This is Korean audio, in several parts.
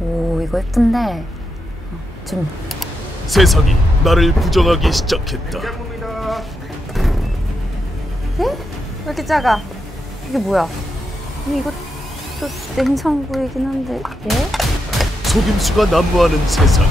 오 이거 예쁜데 어, 좀 세상이 나를 부정하기 시작했다. 왜 이렇게 작아? 이게 뭐야? 아니 이거 또 냉장고이긴 한데 예? 속임수가 난무하는 세상.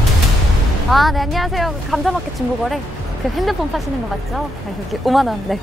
아, 네, 안녕하세요. 그 감자마켓 중고거래. 그 핸드폰 파시는 거 맞죠? 아, 여기 5만 원, 네.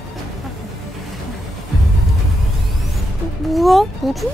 어, 뭐야? 뭐지?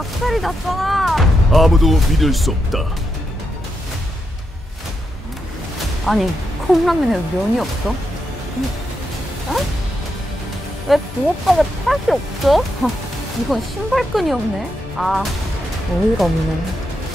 박살이 났잖아. 아무도 믿을 수 없다. 아니, 컵라면에 면이 없어? 응? 어? 왜 붕어빵에 팥이 없어? 이건 신발끈이 없네. 아, 어이가 없네.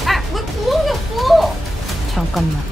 아, 왜 구멍이 없어? 잠깐만.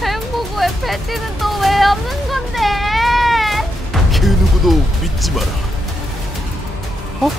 햄버거에 패티는 또 왜 없는 건데? 그 누구도 믿지 마라. 어?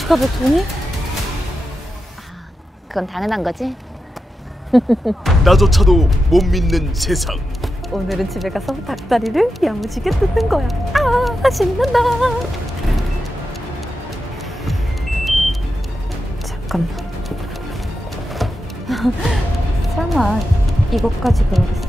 지갑에 돈이? 아, 그건 당연한 거지. 나조차도 못 믿는 세상. 오늘은 집에 가서 닭다리를 야무지게 뜯는 거야. 아, 신난다. 잠깐만. 설마 이것까지 그러겠어?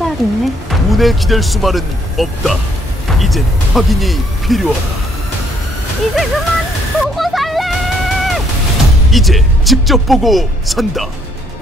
신발이네. 운에 기댈 수만은 없다. 이젠 확인이 필요하다. 이제 그만 보고 살래! 이제 직접 보고 산다.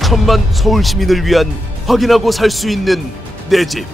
천만 서울 시민을 위한 확인하고 살 수 있는 내 집.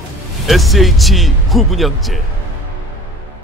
SH 후분양제.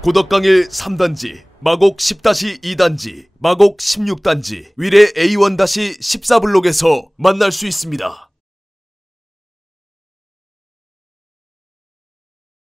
고덕강일 3단지, 마곡 10-2단지, 마곡 16단지, 위례 A1-14블록에서 만날 수 있습니다.